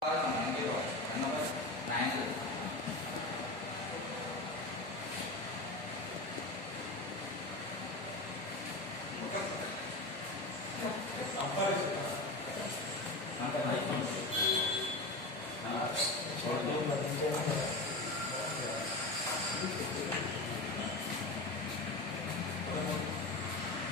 Bye.